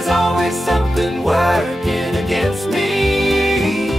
There's always something working against me.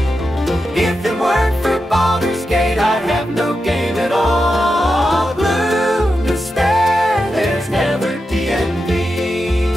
If it weren't for Baldur's Gate, I'd have no game at all. Blue despair, there's never D&D.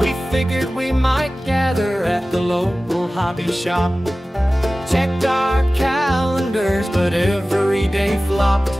We figured we might gather at the local hobby shop. Checked our calendars, but every day flopped.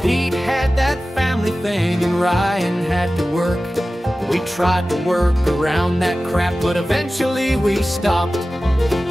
Pete had that family thing, and Ryan had to work. We tried to work around that crap, but eventually we stopped.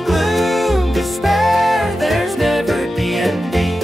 Gloom, despair, there's never D&D.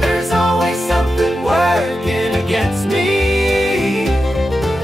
There's always something working against me.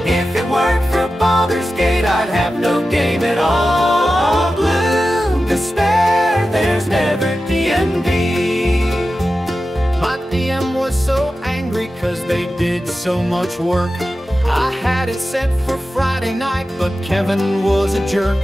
If it weren't for Baldur's Gate, I'd have no game at all. Gloom, despair, there's never D&D. My DM was so angry cause they did so much work. I had it set for Friday night, but Kevin was a jerk.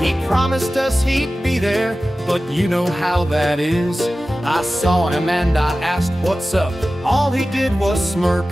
He promised us he'd be there, but you know how that is. I saw him and I asked what's up. All he did was smirk.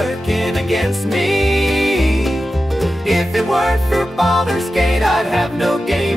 Working against me. If it weren't for Baldur's Gate, I'd have no game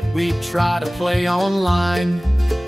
decided we'd try to play online.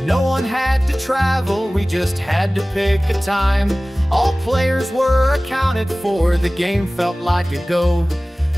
No one had to travel, we just had to pick a time. All players were accounted for, the game felt like a go.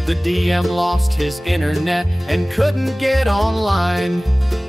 The DM lost his internet and couldn't get online.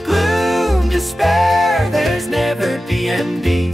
Gloom, despair, there's never D&D.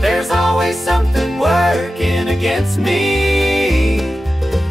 There's always something working against me.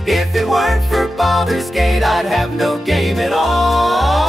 If it weren't for Baldur's Gate, I'd have no game at all.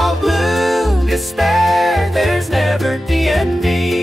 Despair, there's never D&D.